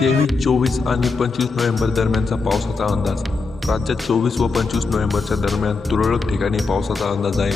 तेवीस चोवीस आणि पंचवीस नोव्हेंबर दरम्यानचा पावसाचा अंदाज. राज्यात चोवीस व पंचवीस नोव्हेंबरच्या दरम्यान तुरळक ठिकाणी पावसाचा अंदाज आहे.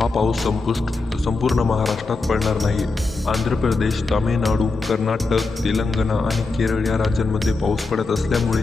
हा पाऊस संपुष्ट संपूर्ण महाराष्ट्रात पडणार नाही. आंध्र प्रदेश तामिळनाडू कर्नाटक तेलंगणा आणि केरळ या राज्यांमध्ये पाऊस पडत असल्यामुळे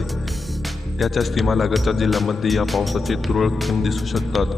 त्याच्या सीमालागतच्या जिल्ह्यांमध्ये या पावसाचे तुरळक थेंब दिसू शकतात.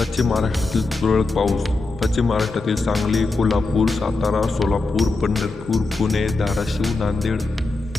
पश्चिम महाराष्ट्रातील तुरळक पाऊस पश्चिम महाराष्ट्रातील सांगली कोल्हापूर सातारा सोलापूर पंढरपूर पुणे धाराशिव नांदेड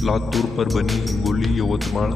लातूर परभणी हिंगोली यवतमाळ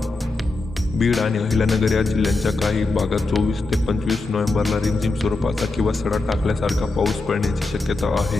बीड आणि अहिल्यानगर या जिल्ह्यांच्या काही भागात चोवीस ते पंचवीस नोव्हेंबरला रिमझिम स्वरूपाचा किंवा सडा टाकल्यासारखा पाऊस पडण्याची शक्यता आहे.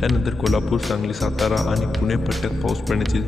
त्यानंतर कोल्हापूर सांगली सातारा आणि पुणे पट्ट्यात पाऊस पडण्याची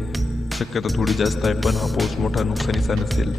शक्यता थोडी जास्त आहे पण हा पाऊस मोठा नुकसानीचा नसेल.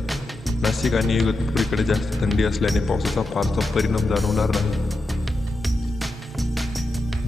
नाशिक आणि इगतपुरीकडे जास्त थंडी असल्याने पावसाचा फारसा परिणाम जाणवणार नाही.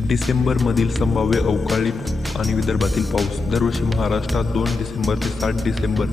डिसेंबरमधील संभाव्य अवकाळी आणि विदर्भातील पाऊस. दरवर्षी महाराष्ट्रात दोन डिसेंबर ते सात डिसेंबर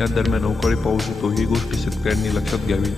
या दरम्यान अवकाळी पाऊस होतो ही गोष्ट शेतकऱ्यांनी लक्षात घ्यावी.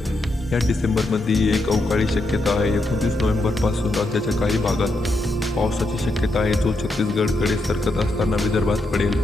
या डिसेंबरमध्ये एक अवकाळी शक्यता आहे. एकोणतीस नोव्हेंबरपासून राज्याच्या काही भागात पावसाची शक्यता आहे जो छत्तीसगडकडे सरकत असताना विदर्भात पडेल.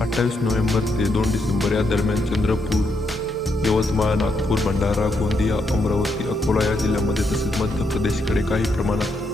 अठ्ठावीस नोव्हेंबर ते दोन डिसेंबर या दरम्यान चंद्रपूर यवतमाळ नागपूर भंडारा गोंदिया अमरावती अकोला या जिल्ह्यांमध्ये तसेच मध्य प्रदेशकडे काही प्रमाणात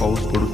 पाऊस पडू